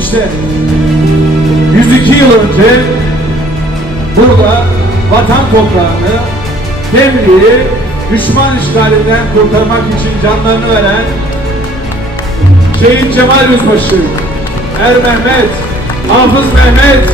İşte 102 yıl önce burada vatan toprağını, Temri'yi düşman işgalinden kurtarmak için canlarını veren Şehit Cemal Yüzbaşı, Er Mehmet, Hafız Mehmet,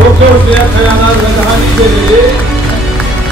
Doktor Ziya Kayanar ve daha niceleri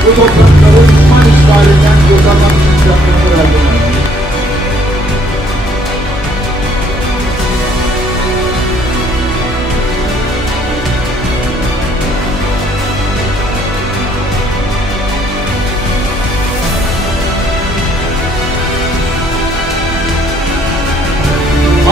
bu toprakları düşman işgalinden kurtarmak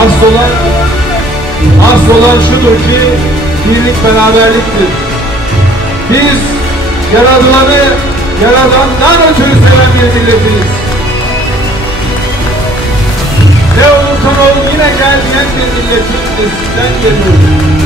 Asıl olan, asıl olan şudur ki birlik beraberliktir. Biz yaradılanı yaradandan ötürü seven bir milletiz. Ne olursan ol yine gel diyen bir milletin neslinden geliyoruz.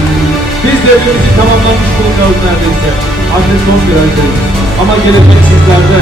Biz devrimizi tamamlamış bulunuyoruz neredeyse. Artık son virajdayız. Ama gelecek sizlerde.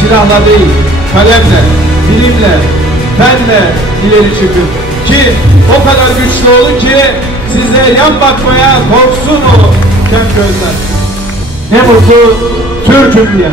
Silahla değil, kalemle, bilimle, fenle ileri çıkın. Ki o kadar güçlü olun ki size yan bakmaya korksun o kem gözler. Ne mutlu Türk'üm diyen.